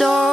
so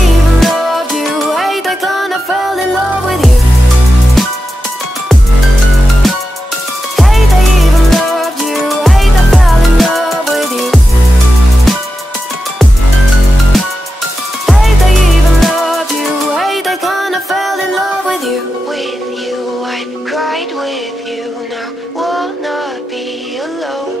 with you now will not be alone.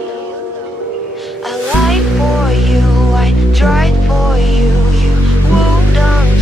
I lied for you, I tried for you, you won't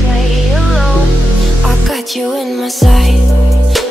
play alone. I got you in my sight,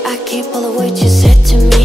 I keep all the words you said to me.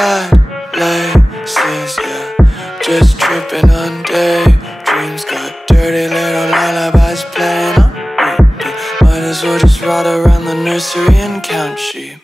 Palaces, yeah. Just tripping on daydreams. Got dirty little lullabies playing on repeat. Might as well just ride around the nursery and count sheep.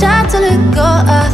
tried to let go of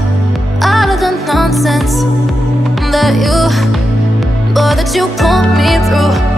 all of the nonsense that you, boy, that you pulled me through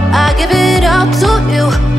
give it all to you.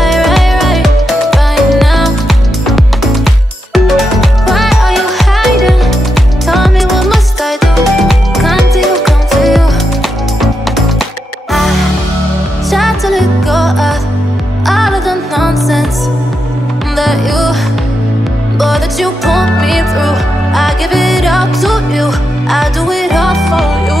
you put me through. I give it to you, I do it all for you.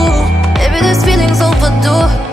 Maybe this feeling's overdue.